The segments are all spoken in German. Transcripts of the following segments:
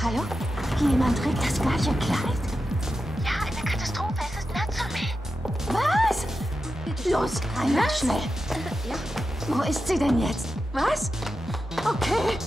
Hallo? Jemand trägt das gleiche Kleid? Ja, eine Katastrophe. Es ist Natsume. Was? Los, rein da schnell. Ja. Wo ist sie denn jetzt? Was? Okay.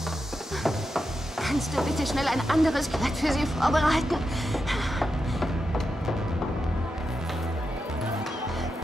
Kannst du bitte schnell ein anderes Kleid für sie vorbereiten?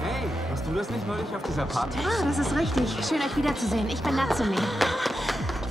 Hey, warst du das nicht neulich auf dieser Party? Ah, das ist richtig. Schön, euch wiederzusehen. Ich bin Natsume.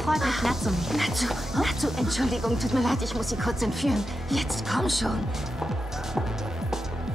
Freut mich, Natsume. Natsu, Natsu, Entschuldigung, tut mir leid, ich muss sie kurz entführen. Jetzt komm schon.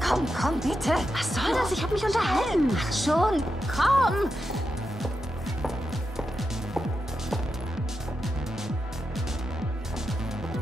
Komm, komm, bitte. Was soll das? Ich habe mich unterhalten. Ach schon, komm.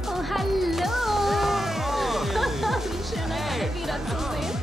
Oh, hallo. Wie schön, euch alle wiederzusehen.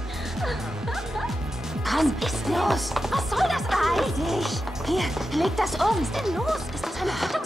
Komm, ist los. Was soll das Bei denn? dich. Hier, leg das um. Was ist denn los? Ist das eine Rettungsaktion?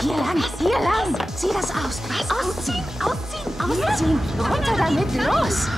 Hier lang, hier lang. Zieh das aus. Was? Ausziehen? Ausziehen? Ausziehen. Runter damit, los.